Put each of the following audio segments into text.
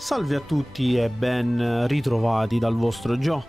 Salve a tutti e ben ritrovati dal vostro Joe.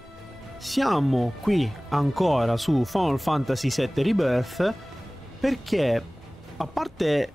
Siamo qui ancora su Final Fantasy VII Rebirth perché, a parte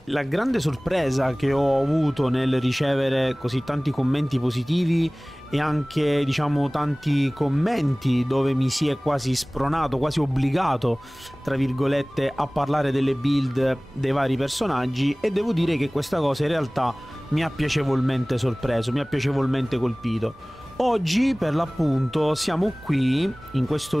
la grande sorpresa che ho avuto nel ricevere così tanti commenti positivi e anche diciamo tanti commenti dove mi si è quasi spronato, quasi obbligato, tra virgolette, a parlare delle build dei vari personaggi e devo dire che questa cosa in realtà mi ha piacevolmente sorpreso, mi ha piacevolmente colpito. Oggi per l'appunto siamo qui in questo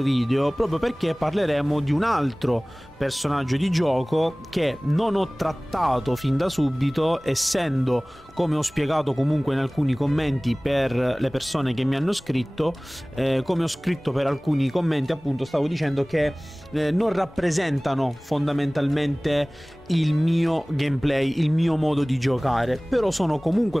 video proprio perché parleremo di un altro personaggio di gioco che non ho trattato fin da subito essendo come ho spiegato comunque in alcuni commenti per le persone che mi hanno scritto eh, come ho scritto per alcuni commenti appunto stavo dicendo che eh, non rappresentano fondamentalmente il mio gameplay il mio modo di giocare però sono comunque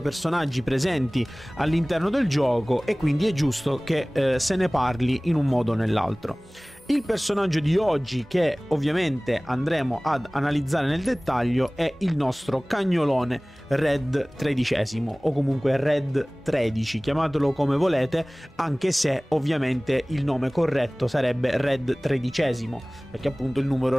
personaggi presenti all'interno del gioco e quindi è giusto che eh, se ne parli in un modo o nell'altro il personaggio di oggi che ovviamente andremo ad analizzare nel dettaglio è il nostro cagnolone Red 13 o comunque Red 13, chiamatelo come volete, anche se ovviamente il nome corretto sarebbe Red 13 perché appunto il numero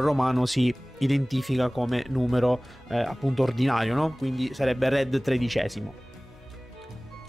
romano si identifica come numero eh, appunto ordinario, no? Quindi sarebbe Red 13.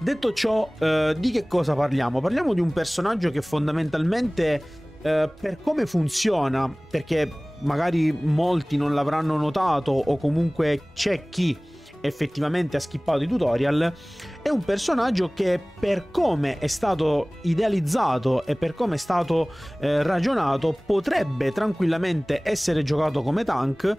Detto ciò, eh, di che cosa parliamo? Parliamo di un personaggio che fondamentalmente eh, per come funziona, perché magari molti non l'avranno notato o comunque c'è chi effettivamente ha skippato i tutorial, è un personaggio che per come è stato idealizzato e per come è stato eh, ragionato potrebbe tranquillamente essere giocato come tank,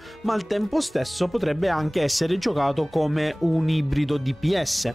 ma al tempo stesso potrebbe anche essere giocato come un ibrido DPS.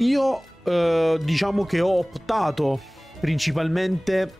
Io eh, diciamo che ho optato principalmente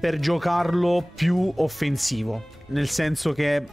per giocarlo più offensivo. Nel senso che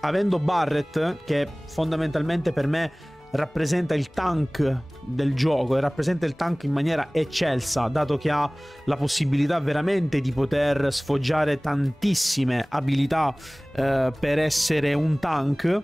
avendo Barrett, che fondamentalmente per me rappresenta il tank del gioco e rappresenta il tank in maniera eccelsa, dato che ha la possibilità veramente di poter sfoggiare tantissime abilità eh, per essere un tank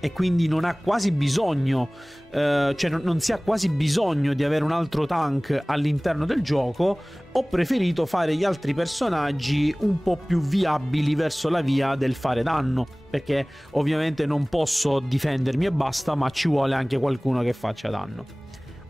e quindi non ha quasi bisogno, eh, cioè non, si ha quasi bisogno di avere un altro tank all'interno del gioco, ho preferito fare gli altri personaggi un po' più viabili verso la via del fare danno, perché ovviamente non posso difendermi e basta, ma ci vuole anche qualcuno che faccia danno.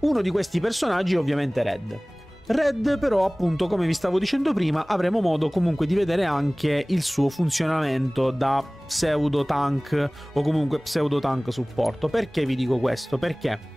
Uno di questi personaggi è ovviamente Red. Red però appunto come vi stavo dicendo prima avremo modo comunque di vedere anche il suo funzionamento da pseudo tank o comunque pseudo tank supporto. Perché vi dico questo? Perché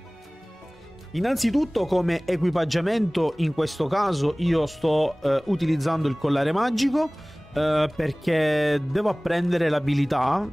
Innanzitutto come equipaggiamento in questo caso io sto eh, utilizzando il collare magico eh, perché devo apprendere l'abilità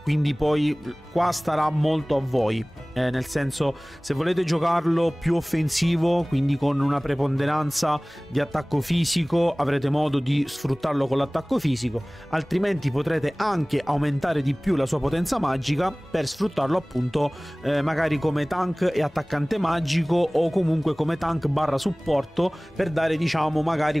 quindi poi qua starà molto a voi. Eh, nel senso, se volete giocarlo più offensivo, quindi con una preponderanza di attacco fisico, avrete modo di sfruttarlo con l'attacco fisico, altrimenti potrete anche aumentare di più la sua potenza magica per sfruttarlo appunto eh, magari come tank e attaccante magico o comunque come tank barra supporto per dare diciamo magari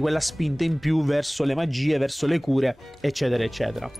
quella spinta in più verso le magie, verso le cure, eccetera eccetera.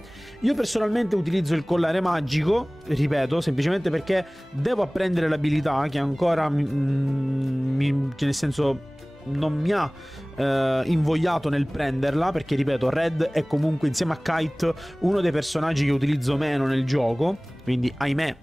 Io personalmente utilizzo il collare magico, ripeto, semplicemente perché devo apprendere l'abilità che ancora mi, mi, nel senso non mi ha eh, invogliato nel prenderla perché ripeto Red è comunque insieme a Kite uno dei personaggi che utilizzo meno nel gioco. Quindi ahimè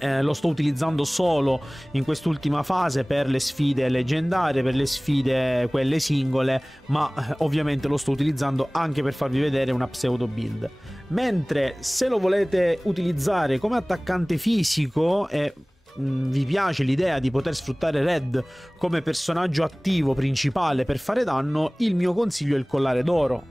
eh, lo sto utilizzando solo in quest'ultima fase per le sfide leggendarie, per le sfide quelle singole, ma eh, ovviamente lo sto utilizzando anche per farvi vedere una pseudo build. Mentre se lo volete utilizzare come attaccante fisico e Mm, vi piace l'idea di poter sfruttare Red come personaggio attivo principale per fare danno, il mio consiglio è il collare d'oro,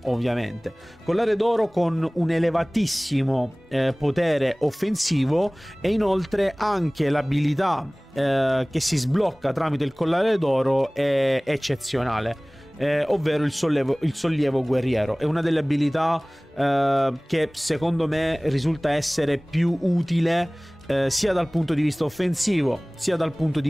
ovviamente. Collare d'oro con un elevatissimo eh, potere offensivo e inoltre anche l'abilità eh, che si sblocca tramite il collare d'oro è eccezionale. Eh, ovvero il sollievo, il sollievo, guerriero. È una delle abilità eh, che secondo me risulta essere più utile eh, sia dal punto di vista offensivo, sia dal punto di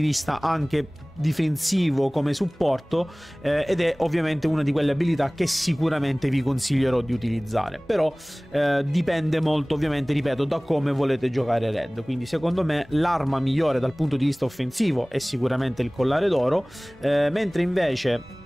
vista anche difensivo come supporto eh, ed è ovviamente una di quelle abilità che sicuramente vi consiglierò di utilizzare però eh, dipende molto ovviamente ripeto da come volete giocare Red quindi secondo me l'arma migliore dal punto di vista offensivo è sicuramente il collare d'oro eh, mentre invece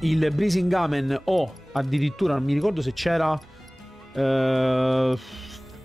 il Brisingamen o addirittura non mi ricordo se c'era eh,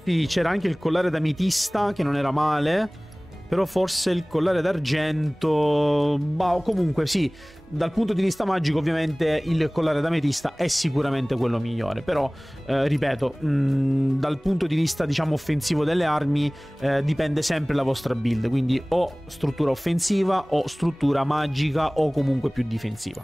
sì, c'era anche il collare d'ametista che non era male. Però forse il collare d'argento. Ma comunque sì. Dal punto di vista magico, ovviamente, il collare d'ametista è sicuramente quello migliore. Però, eh, ripeto, mh, mm, dal punto di vista, diciamo, offensivo delle armi, eh, dipende sempre la vostra build. Quindi o struttura offensiva, o struttura magica, o comunque più difensiva.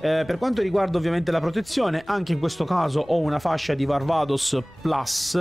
Eh, per quanto riguarda ovviamente la protezione, anche in questo caso ho una fascia di Varvados Plus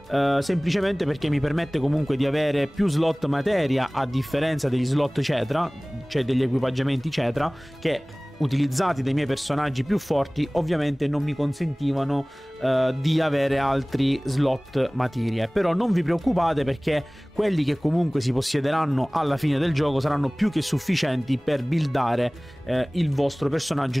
eh, semplicemente perché mi permette comunque di avere più slot materia a differenza degli slot cetra, cioè degli equipaggiamenti cetra, che utilizzati dai miei personaggi più forti ovviamente non mi consentivano uh, di avere altri slot materie. Però non vi preoccupate perché quelli che comunque si possiederanno alla fine del gioco saranno più che sufficienti per buildare uh, il vostro personaggio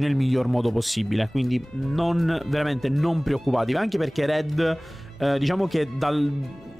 nel miglior modo possibile. Quindi non veramente non preoccupatevi anche perché Red eh, diciamo che dal,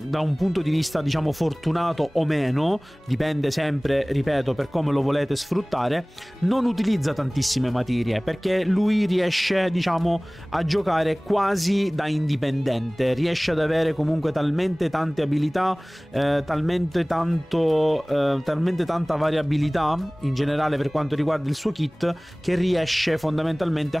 da un punto di vista diciamo fortunato o meno dipende sempre ripeto per come lo volete sfruttare non utilizza tantissime materie perché lui riesce diciamo a giocare quasi da indipendente riesce ad avere comunque talmente tante abilità eh, talmente tanto eh, talmente tanta variabilità in generale per quanto riguarda il suo kit che riesce fondamentalmente a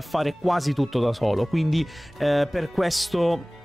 fare quasi tutto da solo. Quindi eh, per questo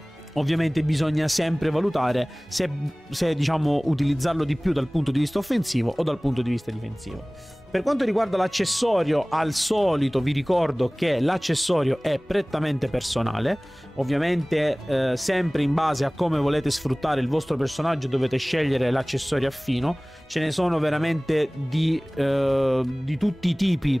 Ovviamente bisogna sempre valutare se, se diciamo, utilizzarlo di più dal punto di vista offensivo o dal punto di vista difensivo. Per quanto riguarda l'accessorio, al solito vi ricordo che l'accessorio è prettamente personale, ovviamente eh, sempre in base a come volete sfruttare il vostro personaggio dovete scegliere l'accessorio affino, ce ne sono veramente di, eh, di tutti i tipi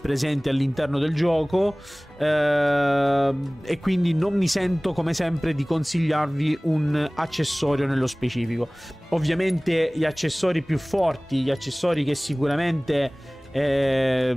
presenti all'interno del gioco eh, e quindi non mi sento come sempre di consigliarvi un accessorio nello specifico. Ovviamente gli accessori più forti, gli accessori che sicuramente eh,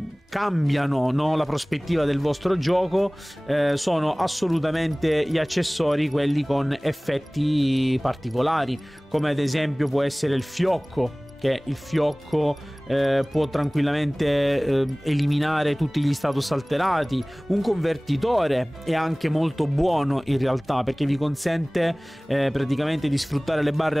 cambiano no, la prospettiva del vostro gioco eh, sono assolutamente gli accessori quelli con effetti particolari come ad esempio può essere il fiocco che il fiocco eh, può tranquillamente eh, eliminare tutti gli status alterati. Un convertitore è anche molto buono in realtà perché vi consente eh, praticamente di sfruttare le barre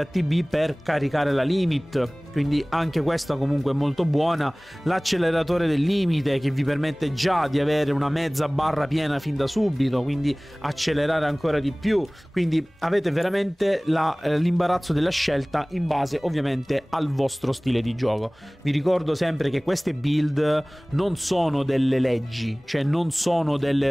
ATB per caricare la limit. Quindi anche questa comunque è molto buona. L'acceleratore del limite che vi permette già di avere una mezza barra piena fin da subito, quindi accelerare ancora di più. Quindi avete veramente eh, l'imbarazzo della scelta in base ovviamente al vostro stile di gioco. Vi ricordo sempre che queste build non sono delle leggi, cioè non sono delle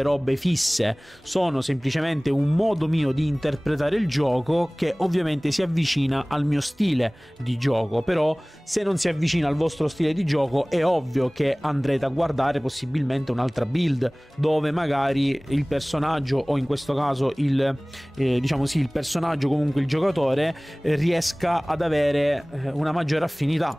robe fisse, sono semplicemente un modo mio di interpretare il gioco che ovviamente si avvicina al mio stile di gioco, però se non si avvicina al vostro stile di gioco è ovvio che andrete a guardare possibilmente un'altra build dove magari il personaggio o in questo caso il eh, diciamo sì, il personaggio comunque il giocatore eh, riesca ad avere eh, una maggiore affinità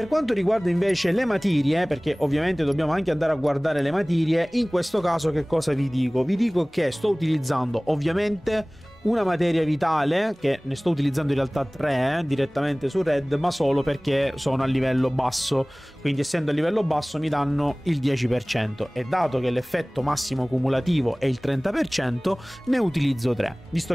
per quanto riguarda invece le materie, perché ovviamente dobbiamo anche andare a guardare le materie, in questo caso che cosa vi dico? Vi dico che sto utilizzando ovviamente una materia vitale, che ne sto utilizzando in realtà tre eh, direttamente su Red, ma solo perché sono a livello basso. Quindi essendo a livello basso mi danno il 10%. E dato che l'effetto massimo cumulativo è il 30%, ne utilizzo 3. Visto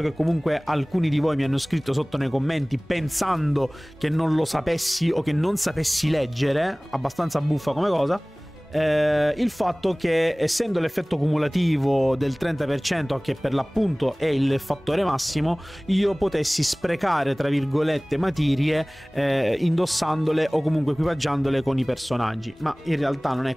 che comunque alcuni di voi mi hanno scritto sotto nei commenti pensando che non lo sapessi o che non sapessi leggere, abbastanza buffa come cosa eh, il fatto che essendo l'effetto cumulativo del 30% che per l'appunto è il fattore massimo io potessi sprecare tra virgolette materie eh, indossandole o comunque equipaggiandole con i personaggi. Ma in realtà non è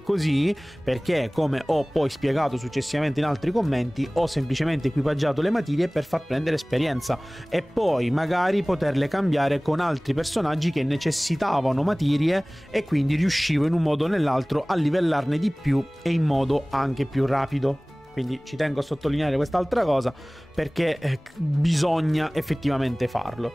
così perché come ho poi spiegato successivamente in altri commenti ho semplicemente equipaggiato le materie per far prendere esperienza e poi magari poterle cambiare con altri personaggi che necessitavano materie e quindi riuscivo in un modo o nell'altro a livello livellarne di più e in modo anche più rapido. Quindi ci tengo a sottolineare quest'altra cosa perché eh, bisogna effettivamente farlo.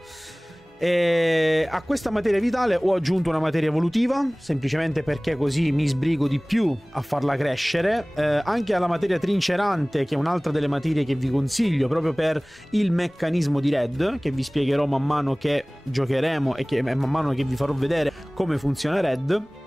E a questa materia vitale ho aggiunto una materia evolutiva, semplicemente perché così mi sbrigo di più a farla crescere. Eh, anche alla materia trincerante, che è un'altra delle materie che vi consiglio proprio per il meccanismo di Red, che vi spiegherò man mano che giocheremo e che man mano che vi farò vedere come funziona Red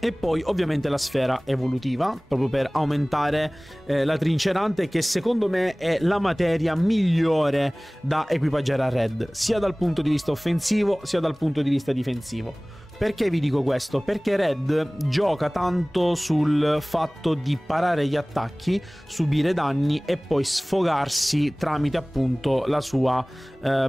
e poi ovviamente la sfera evolutiva, proprio per aumentare eh, la trincerante, che secondo me è la materia migliore da equipaggiare a Red, sia dal punto di vista offensivo sia dal punto di vista difensivo. Perché vi dico questo? Perché Red gioca tanto sul fatto di parare gli attacchi, subire danni e poi sfogarsi tramite appunto la sua eh,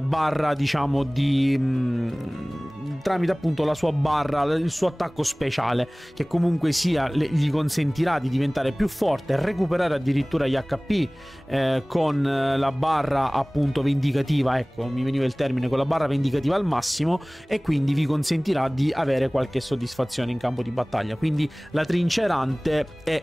barra, diciamo, di... Mh, mm, tramite appunto la sua barra, il suo attacco speciale, che comunque sia le, gli consentirà di diventare più forte, recuperare addirittura gli HP eh, con la barra appunto vendicativa, ecco, mi veniva il termine, con la barra vendicativa al massimo e quindi vi consentirà di avere qualche soddisfazione in campo di battaglia. Quindi la trincerante è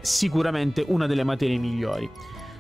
sicuramente una delle materie migliori.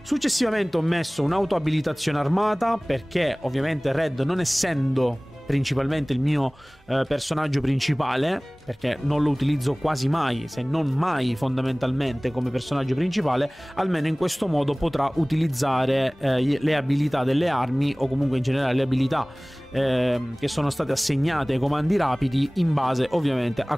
Successivamente ho messo un'autoabilitazione armata perché ovviamente Red non essendo principalmente il mio eh, personaggio principale, perché non lo utilizzo quasi mai, se non mai fondamentalmente come personaggio principale, almeno in questo modo potrà utilizzare eh, le abilità delle armi o comunque in generale le abilità eh, che sono state assegnate ai comandi rapidi in base ovviamente a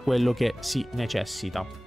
quello che si necessita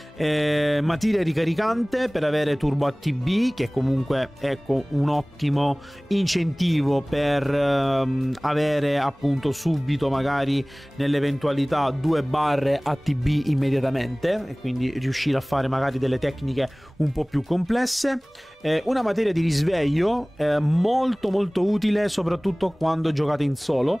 eh, materia ricaricante per avere turbo ATB che comunque ecco, un ottimo incentivo per ehm, avere appunto subito magari nell'eventualità due barre ATB immediatamente e quindi riuscire a fare magari delle tecniche un po' più complesse. Eh, una materia di risveglio eh, molto molto utile soprattutto quando giocate in solo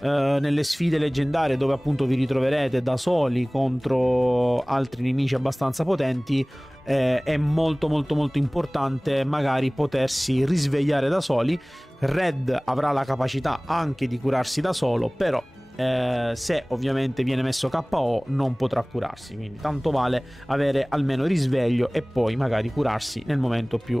eh, nelle sfide leggendarie dove appunto vi ritroverete da soli contro altri nemici abbastanza potenti eh, è molto molto molto importante magari potersi risvegliare da soli. Red avrà la capacità anche di curarsi da solo però eh, se ovviamente viene messo KO non potrà curarsi quindi tanto vale avere almeno risveglio e poi magari curarsi nel momento più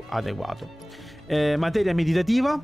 adeguato. Eh, materia meditativa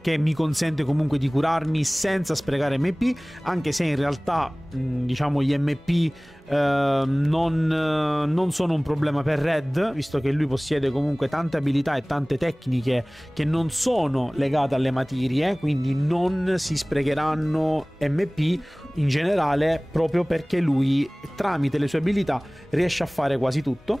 che mi consente comunque di curarmi senza sprecare MP, anche se in realtà diciamo gli MP Uh, non, uh, non, sono un problema per Red, visto che lui possiede comunque tante abilità e tante tecniche che non sono legate alle materie, quindi non si sprecheranno MP in generale, proprio perché lui tramite le sue abilità riesce a fare quasi tutto.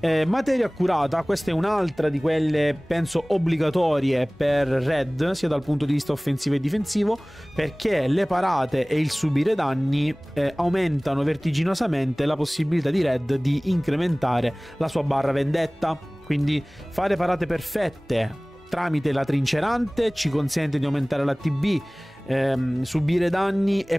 Eh, materia accurata, questa è un'altra di quelle penso obbligatorie per Red, sia dal punto di vista offensivo e difensivo, perché le parate e il subire danni eh, aumentano vertiginosamente immediatamente la possibilità di Red di incrementare la sua barra vendetta. Quindi fare parate perfette tramite la trincerante ci consente di aumentare la TB. Ehm, subire danni e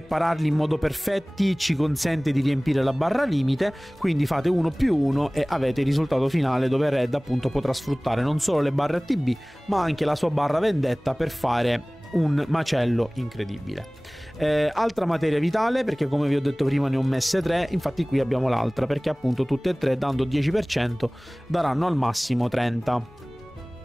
pararli in modo perfetti ci consente di riempire la barra limite quindi fate 1 più 1 e avete il risultato finale dove Red appunto potrà sfruttare non solo le barre ATB ma anche la sua barra vendetta per fare un macello incredibile eh, altra materia vitale, perché come vi ho detto prima ne ho messe tre, infatti qui abbiamo l'altra, perché appunto tutte e tre dando 10% daranno al massimo 30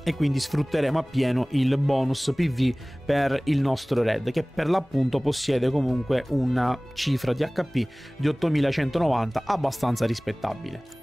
e quindi sfrutteremo appieno il bonus PV per il nostro red che per l'appunto possiede comunque una cifra di HP di 8190 abbastanza rispettabile.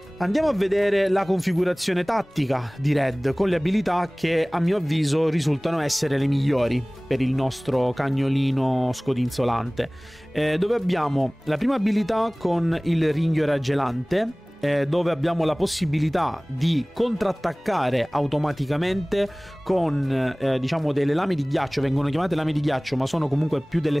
Andiamo a vedere la configurazione tattica di Red con le abilità che a mio avviso risultano essere le migliori per il nostro cagnolino scodinzolante. Eh, dove abbiamo la prima abilità con il ringhio raggelante eh, dove abbiamo la possibilità di contrattaccare automaticamente con eh, diciamo delle lame di ghiaccio, vengono chiamate lame di ghiaccio, ma sono comunque più delle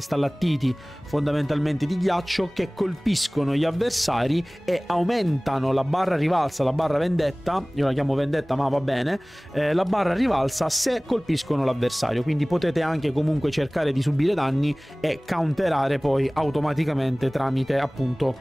stallattiti fondamentalmente di ghiaccio che colpiscono gli avversari e aumentano la barra rivalsa, la barra vendetta, io la chiamo vendetta ma va bene, eh, la barra rivalsa se colpiscono l'avversario, quindi potete anche comunque cercare di subire danni e counterare poi automaticamente tramite appunto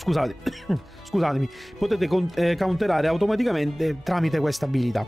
scusate, scusatemi, potete eh, counterare automaticamente tramite questa abilità.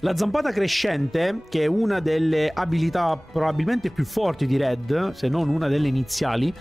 La zampata crescente, che è una delle abilità probabilmente più forti di Red, se non una delle iniziali,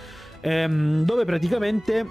ehm, dove praticamente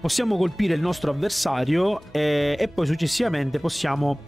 possiamo colpire il nostro avversario e, e poi successivamente possiamo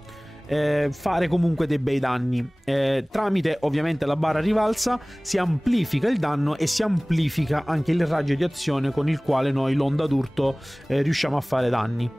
eh, fare comunque dei bei danni. Eh, tramite ovviamente la barra rivalsa si amplifica il danno e si amplifica anche il raggio di azione con il quale noi l'onda d'urto eh, riusciamo a fare danni.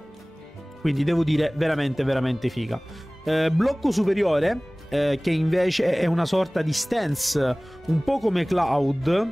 Quindi devo dire veramente veramente figa. Eh, blocco superiore eh, che invece è una sorta di stance un po' come Cloud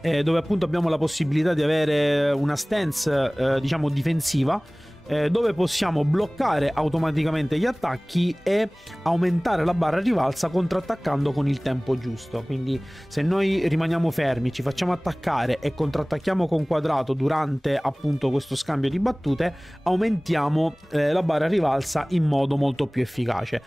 eh, dove appunto abbiamo la possibilità di avere una stance diciamo difensiva eh, dove possiamo bloccare automaticamente gli attacchi e aumentare la barra rivalsa contrattaccando con il tempo giusto. Quindi se noi rimaniamo fermi, ci facciamo attaccare e contrattacchiamo con quadrato durante appunto questo scambio di battute, aumentiamo eh, la barra rivalsa in modo molto più efficace,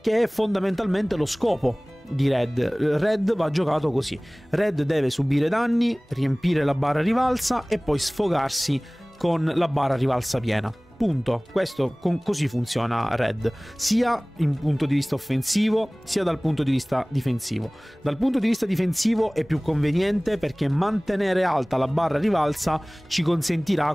che è fondamentalmente lo scopo di Red. Red va giocato così. Red deve subire danni, riempire la barra rivalsa e poi sfogarsi con la barra rivalsa piena. Punto. Questo con, così funziona Red, sia in punto di vista offensivo, sia dal punto di vista difensivo. Dal punto di vista difensivo è più conveniente perché mantenere alta la barra rivalsa ci consentirà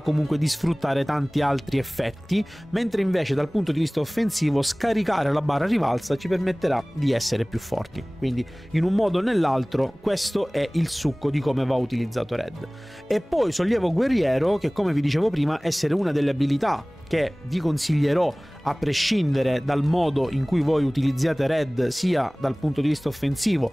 comunque di sfruttare tanti altri effetti, mentre invece dal punto di vista offensivo scaricare la barra rivalsa ci permetterà di essere più forti. Quindi in un modo o nell'altro questo è il succo di come va utilizzato Red. E poi sollievo guerriero che come vi dicevo prima essere una delle abilità che vi consiglierò a prescindere dal modo in cui voi utilizziate Red sia dal punto di vista offensivo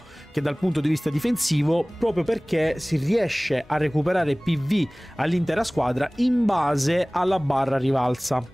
che dal punto di vista difensivo proprio perché si riesce a recuperare PV all'intera squadra in base alla barra rivalsa.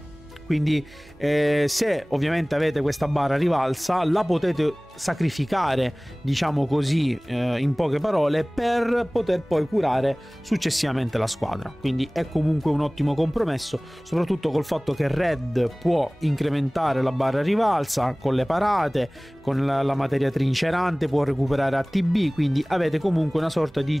Quindi eh, se ovviamente avete questa barra rivalsa la potete sacrificare, diciamo così, eh, in poche parole, per poter poi curare successivamente la squadra. Quindi è comunque un ottimo compromesso, soprattutto col fatto che Red può incrementare la barra rivalsa con le parate, con la, la materia trincerante, può recuperare ATB, quindi avete comunque una sorta di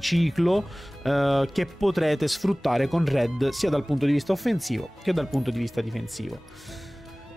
ciclo eh, che potrete sfruttare con Red sia dal punto di vista offensivo che dal punto di vista difensivo.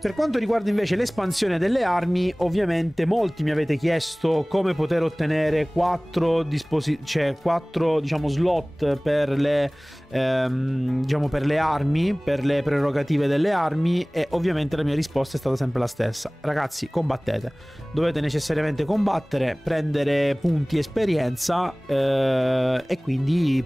Per quanto riguarda invece l'espansione delle armi, ovviamente molti mi avete chiesto come poter ottenere 4, disposi- cioè 4 diciamo, slot per le, ehm, diciamo, per le armi, per le prerogative delle armi e ovviamente la mia risposta è stata sempre la stessa. Ragazzi, combattete. Dovete necessariamente combattere, prendere punti esperienza eh, e quindi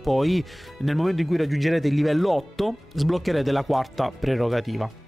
poi nel momento in cui raggiungerete il livello 8 sbloccherete la quarta prerogativa.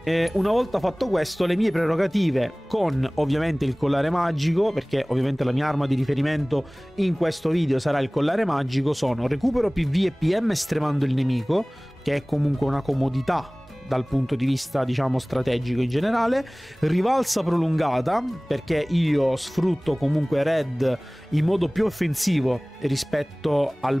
Eh, una volta fatto questo, le mie prerogative con ovviamente il collare magico, perché ovviamente la mia arma di riferimento in questo video sarà il collare magico, sono recupero PV e PM estremando il nemico, che è comunque una comodità dal punto di vista diciamo strategico in generale. Rivalsa prolungata perché io sfrutto comunque red in modo più offensivo rispetto al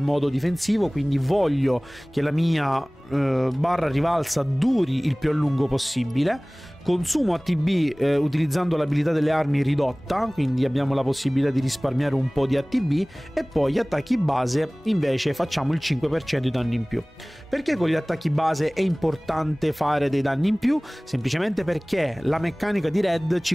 modo difensivo quindi voglio che la mia eh, barra rivalsa duri il più a lungo possibile. Consumo ATB eh, utilizzando l'abilità delle armi ridotta, quindi abbiamo la possibilità di risparmiare un po' di ATB e poi gli attacchi base invece facciamo il 5% di danni in più. Perché con gli attacchi base è importante fare dei danni in più? Semplicemente perché la meccanica di Red ci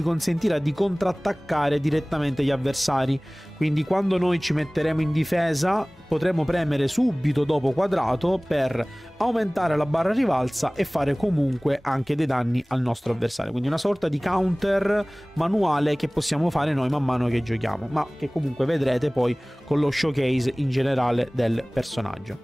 consentirà di contrattaccare direttamente gli avversari. Quindi quando noi ci metteremo in difesa potremo premere subito dopo quadrato per aumentare la barra rivalsa e fare comunque anche dei danni al nostro avversario. Quindi una sorta di counter manuale che possiamo fare noi man mano che giochiamo, ma che comunque vedrete poi con lo showcase in generale del personaggio.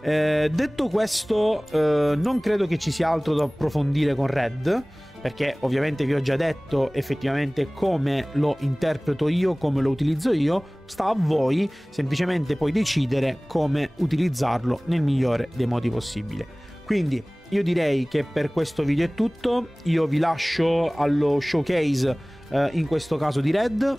Eh, detto questo, eh, non credo che ci sia altro da approfondire con Red perché ovviamente vi ho già detto effettivamente come lo interpreto io, come lo utilizzo io, sta a voi semplicemente poi decidere come utilizzarlo nel migliore dei modi possibile. Quindi io direi che per questo video è tutto, io vi lascio allo showcase eh, in questo caso di Red,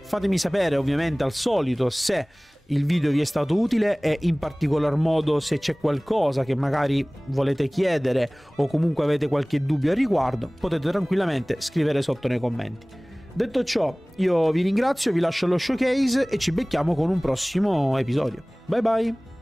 fatemi sapere ovviamente al solito se il video vi è stato utile e in particolar modo se c'è qualcosa che magari volete chiedere o comunque avete qualche dubbio al riguardo, potete tranquillamente scrivere sotto nei commenti. Detto ciò, io vi ringrazio, vi lascio allo showcase e ci becchiamo con un prossimo episodio. Bye bye!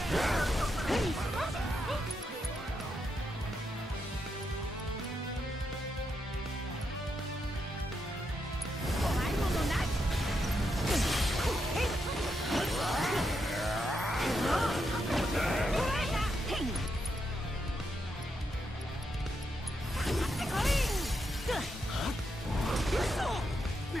来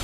い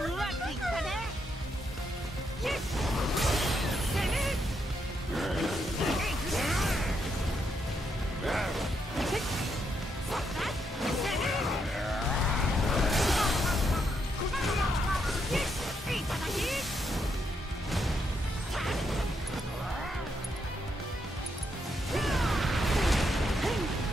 まくいったねよし。